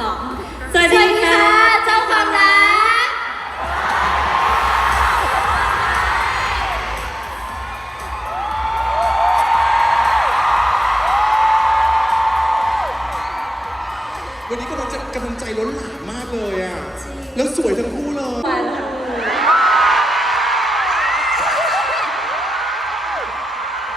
สอง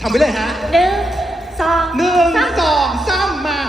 ทำไปเลยฮะหนึ่งสองหนึ่งสองสามมา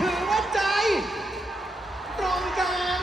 ถือว่าใจ ตรงกัน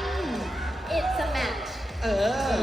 it's a match เออ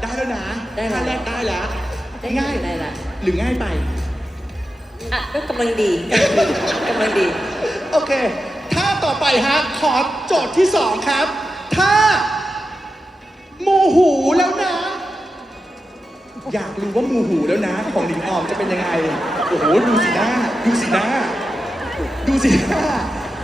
ได้แล้วนะได้แล้วท่าแรกได้แล้วได้ง่ายได้ละหรือง่ายไป อะก็กำลังดีกำลังดี โอเค ถ้าต่อไปฮะ ขอโจทย์ที่สองครับถ้าโม หูแล้วนะ อยากรู้ว่าโมูหูแล้วนะ ของหลิงออมจะเป็นยังไง โอ้โห ดูสีหน้า ดูสีหน้า ดูสีหน้า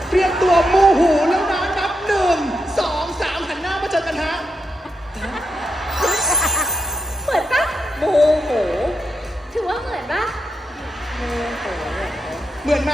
เตรียมตัวโมหูแล้วนะ นับหนึ่งสองสามหันหน้ามาเจอกันฮะ เหมือนปะโมโห ถือว่าเหมือนปะโมโหเหรอเหมือนไหม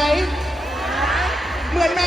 เหมือนไหม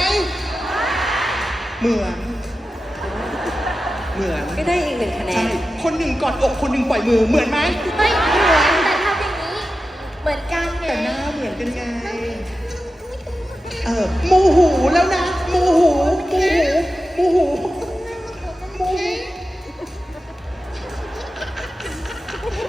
เหมือน เหมือนก็ได้อีกหนึ่งคะแนใช่น คนหนึ่งกอดอกคนหนึ่งปล่อยมือเหมือนไหมเฮ้ยเหมือนแต่ทำอย่างนี้ เหมือนกันไงแต่หน้าเหมือนกันไงเออโมหูแล้วนะโมหูโมหูโมหูโมหู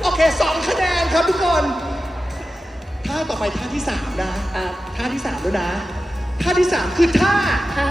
โอเคสองคะแนนครับทุกคนท่าต่อไปท่าที่สามนะครับ ท่าที่สามแล้วนะท่าที่สามคือท่าห้า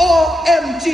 OMG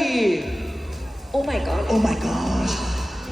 โอ้ my god Oh my gosh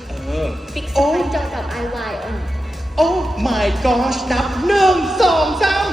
เออฟิกซ์โอ้ไปจอกับ IY เออ Oh my gosh นับหนึ่งสองสาม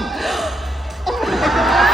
Oh my god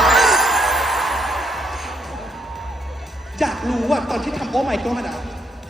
อยากรู้ว่าตอนที่ทำ Oh my god อะ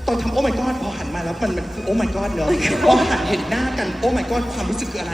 ตอนทำ Oh my god พอหันมาแล้วมันมันคือ Oh my god เนอะพอหันเห็นหน้ากัน Oh my god ความรู้สึกคืออะไร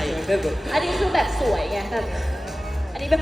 อันนี้คือแบบสวยไงแบบอันนี้แบบ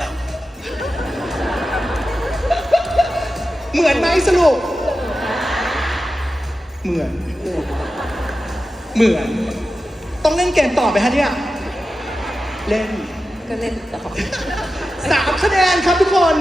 เหมือนไหมสรุป เหมือน เหมือน ต้องเล่นเกมต่อไปฮะเนี่ย เล่นก็เล่นต่อสามคะแนนครับทุกคน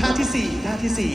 ท่าที่สี่ท่าที่สี่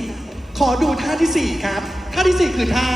ขอดูท่าที่สี่ครับ ท่าที่สี่คือท่า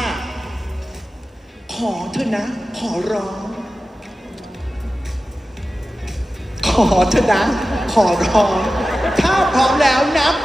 ขอเธอนะ ขอร้อง ขอเธอนะ ขอร้อง ถ้าพร้อมแล้วนับ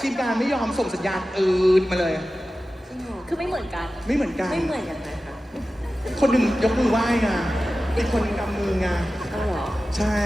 ทีมงานไม่ยอมส่งสัญญาณอืดมาเลย จริงเหรอคือไม่เหมือนกัน ไม่เหมือนกัน ไม่เหมือนยังไงคะคนหนึ่งยกมือไหว้ไงอีกคนหนึ่งกำมือไงอ้าวเหรอใช่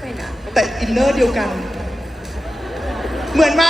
ไม่นะแต่อินเนอร์เดียวกัน เหมือนไหม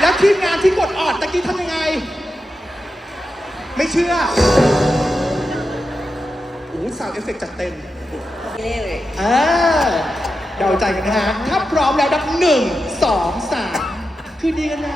แล้วทีมงานที่กดออดตะกี้ทำยังไง ไม่เชื่อโอ้สาวเอฟเฟกต์จัดเต็มไม่เล่เลยอ่า เดาใจกันนะฮะ ถ้าพร้อมแล้วนับหนึ่งสองสามคือดีกันนะ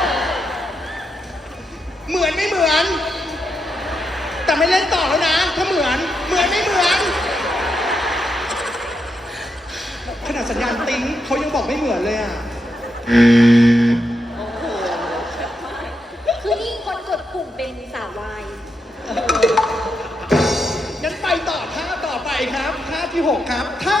งั้นไปต่อท่าต่อไปครับท่าที่6ครับท่า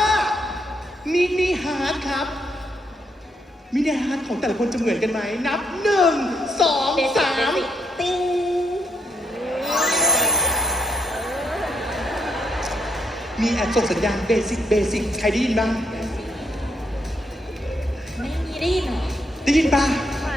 มินิฮาร์ดครับ มินิฮาร์ดของแต่ละคนจะเหมือนกันไหม นับหนึ่งสองเบสิกสามเบสิกติ้งมีแอดส่งสัญญาณเบสิกเบสิกใครได้ยินบ้าง ไม่มีได้ยินเหรอได้ยินป่ะใช่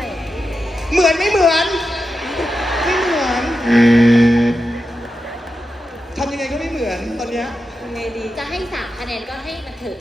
เหมือนไม่เหมือน ไม่เหมือน อนตอนเนี้ยทำไงดี จะให้สามคะแนนก็ให้มันเถอะ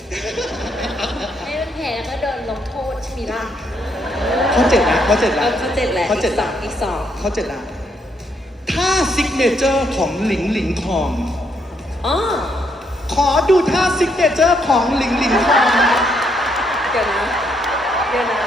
ให้มันแพ้แล้วก็โดนลงโทษใช่ไหมล่ะข้อเจ็ดนะข้อเจ็ดเอละอข้อเจ็ดแหละข้อเจ็ดกสองอีกสองข้อเจ็ดละท่าซิกเนเจอร์ของหลิงหลิงทอง อ๋อ ขอดูท่าซิกเนเจอร์ของหลิงหลิงทอง เดี๋ยวนะ เดี๋ยวนะ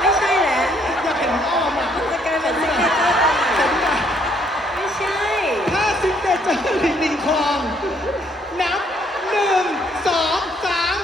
ไม่ใช่แล้ว อยากเห็นน้องออมอะ มันจะกลายเป็นซิกเนเจอร์ตอนไหนไม่ใช่ ท่าซิกเนเจอร์หลิงหลิงทอง นับหนึ่งสองสาม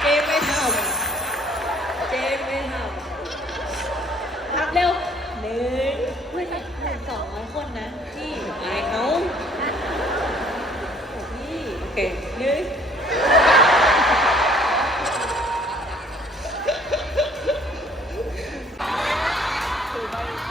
เจมไม่ทำเจมไม่ท พักเร็วำหนึ่ง เพื่อนเนี่ยหนึ่งสองร้อยคนนะพี่ ไอ้เขานี่โอเคหนึ่ง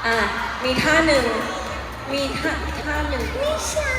อะ มีท่า หนึ่งมีท่าท่าหนึ่งไม่ใช่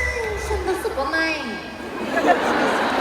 ฉันรู้สึกว่าไม่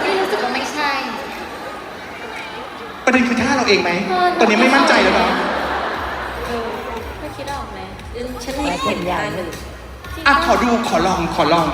พี่รู้สึกว่าไม่ใช่ ประเด็นคือท่าเราเองไหม เออ ตอนนี้ไม่มั่นใจแล้วเนาะเออไม่คิดออกไหมฉันเห็นเห็นท่าหนึ่งจริงอะปะขอดูขอลองขอลอง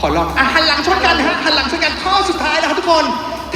ขอลองอะหันหลังชนกันฮะหันหลังชนกันข้อสุดท้ายนะครับทุกคน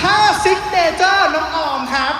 ท่าซิกเนเจอร์น้องออมครับ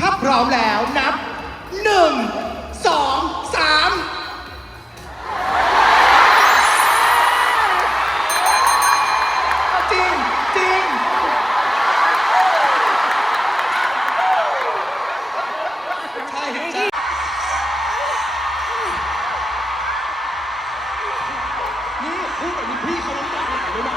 ถ้าพร้อมแล้วนับหนึ่งสอง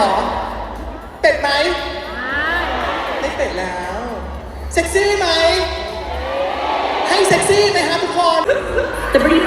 รอ เป็ดไหมไม่เป็ดแล้ว เซ็กซี่ไหม ให้เซ็กซี่ไหมฮะทุกคน แต่บรี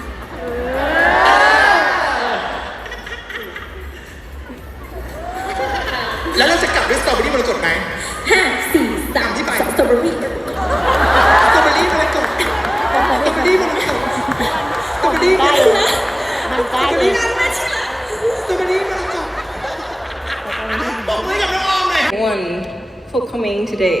today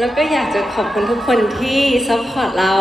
แล้วก็อยากจะขอบคุณทุกคนที่ซัพพอร์ตเรา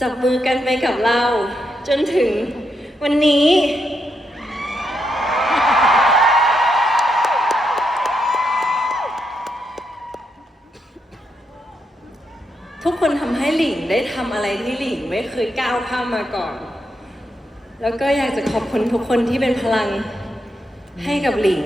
จับมือกันไปกับเรา จนถึงวันนี้ทุกคนทำให้หลิงได้ทำอะไรที่หลิงไม่เคยก้าวข้ามมาก่อน แล้วก็อยากจะขอบคุณทุกคนที่เป็นพลังให้กับหลิง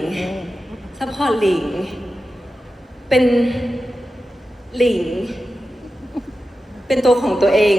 ซัพพอร์ตหลิง เป็นหลิง เป็นตัวของตัวเอง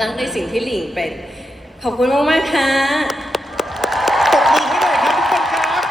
รักในสิ่งที่หลิงเป็น ขอบคุณมากมากๆค่ะปรบมือให้หน่อยครับทุกคนครับ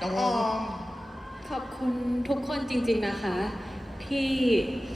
น้องออม ขอบคุณทุกคนจริง ๆนะคะ ที่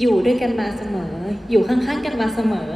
อยู่ด้วยกันมาเสมอ อยู่ข้างๆกันมาเสมอ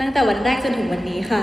ตั้งแต่วันแรกจนถึงวันนี้ค่ะ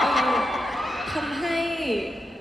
เอ่อทำให้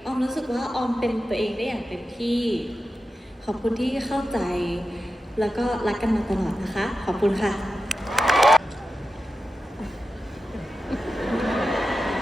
ออมรู้สึกว่าออมเป็น ตัวเองได้อย่างเต็มที่ ขอบคุณที่เข้าใจ แล้วก็รักกันมาตลอดนะคะ ขอบคุณค่ะ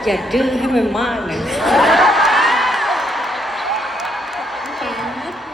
อย่าดื้อให้มันมากนะ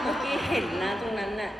เมื่อกี้เห็นนะตรงนั้นน่ะ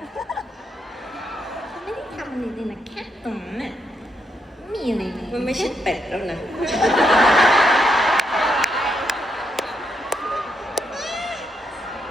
ไม่ได้ทำอะไรเลยนะแค่ตรงนั้นน่ะไม่มีอะไรมันไม่ใช่เป็ดแล้วนะ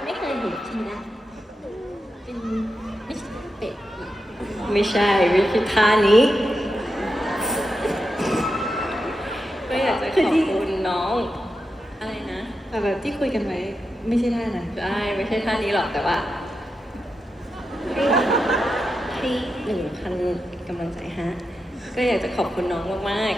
ไม่เคยเห็นใช่ไหมนะเป็นไม่ใช่เป็ดอีก ไม่ ใช่ไม่ใช่ท่านี้ ก็อยากจะขอบคุณน้อง อะไรนะแต่แบบที่คุยกันไว้ ไม่ใช่ท่านั้นใช่ไม่ใช่ท่านี้หรอกแต่ว่าให้หนึ่งพันกำลังใจฮะ ก็อยากจะขอบคุณน้องมาก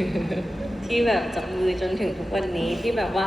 ๆ ที่แบบจับมือจนถึงทุกวันนี้ที่แบบว่า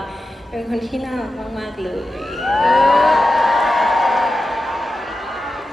เป็นคนที่น่ารักมาก ๆ เลย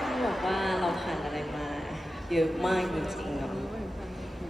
ต้องบอกว่าเราผ่านอะไรมา เยอะมากจริงๆเนาะ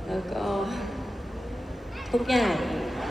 แล้วก็ทุกอย่าง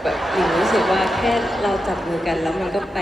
แบบหญิงรู้สึกว่าแค่เราจับมือกันแล้วมันก็ไป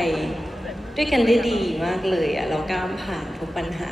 ด้วยกันได้ดีมากเลยอะเราก้าวผ่านทุกปัญหา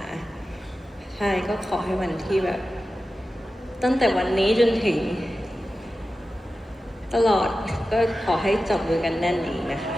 ใช่ก็ขอให้วันที่แบบ ตั้งแต่วันนี้จนถึง ตลอดก็ขอให้จับมือกันแน่นอีกนะคะ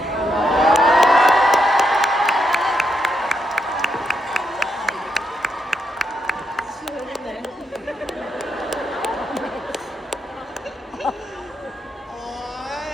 โอ้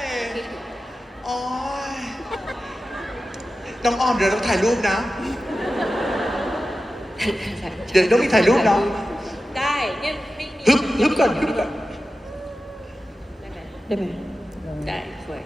ยโอ้ย น้องออมเดี๋ยวต้องถ่ายรูปนะ เดี๋ยวต้องมีถ่ายรูปเนาะได้เนี่ยไม่มีฮึบฮึบก่อนฮึบก่อนได้ไหมได้ไหมได้สวย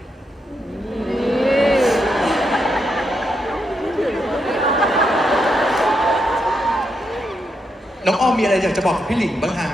น้องออมมีอะไรอยากจะบอกกับพี่หลิงบ้างฮะ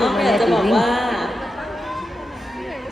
ก็อยากจะบอกว่า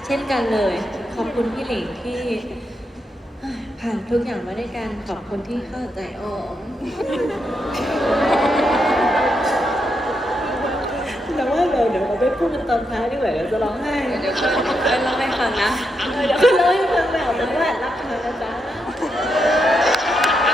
เช่นกันเลย ขอบคุณพี่หลิงที่ ผ่านทุกอย่างมาด้วยกันขอบคุณที่เข้าใจออม แต่ว่าเราเดี๋ยวเราไปพูดกันตอนท้ายดีกว่าเดี๋ยวจะร้องไห้เดี๋ยวเพื่อนเพื่อนเล่าให้ฟังนะเดี๋ยวคุณเล่าให้ฟังแบบนั้นแหละรักเธอนะจ๊ะ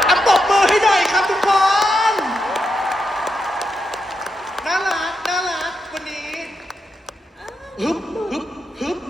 อัปรบมือให้หน่อยครับทุกคน น่ารัก น่ารัก วันนี้ฮึบฮึบฮึบฮึบ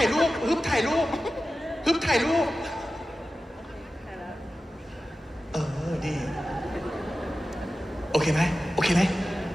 ถ่ายรูปฮึบถ่ายรูปฮึบถ่ายรูป เออดี โอเคไหมโอเคไหม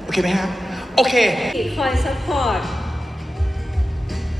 โอเคไหมครับ โอเค คอยซัพพอร์ต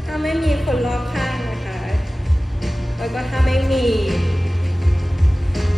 ถ้าไม่มีคนรอบข้างนะคะ แล้วก็ถ้าไม่มี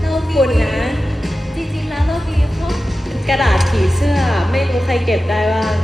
เราคุณนะ จริงๆแล้วเรามีพวกกระดาษผีเสื้อ ไม่รู้ใครเก็บได้บ้าง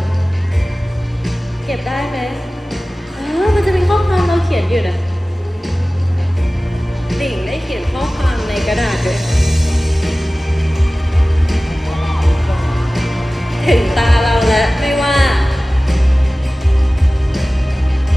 เก็บได้ไหม มันจะมีข้อความเราเขียนอยู่นะหลิงได้เขียนข้อความในกระดาษด้วยถึงตาเราแล้วไม่ว่า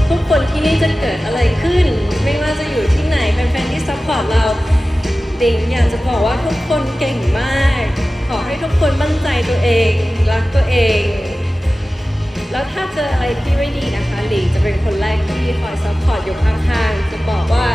ทุกคนที่นี่จะเกิดอะไรขึ้น ไม่ว่าจะอยู่ที่ไหนแฟนๆที่ซัพพอร์ตเราหลิงอยากจะบอกว่าทุกคนเก่งมาก ขอให้ทุกคนมั่นใจตัวเอง รักตัวเอง แล้วถ้าเจออะไรที่ไม่ดีนะคะหลิงจะเป็นคนแรกที่คอยซัพพอร์ตอยู่ข้างๆ จะบอกว่า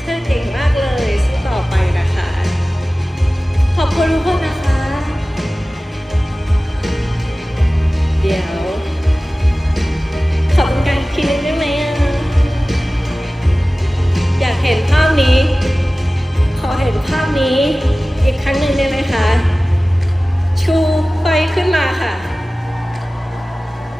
เธอเก่งมากเลยสู้ต่อไปนะคะ ขอบคุณทุกคนนะคะ เดี๋ยวขอบคุณกันอีกทีนึงได้ไหมอะอยากเห็นภาพนี้ ขอเห็นภาพนี้อีกครั้งหนึ่งได้ไหมคะ ชูไฟขึ้นมาค่ะ